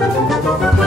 Música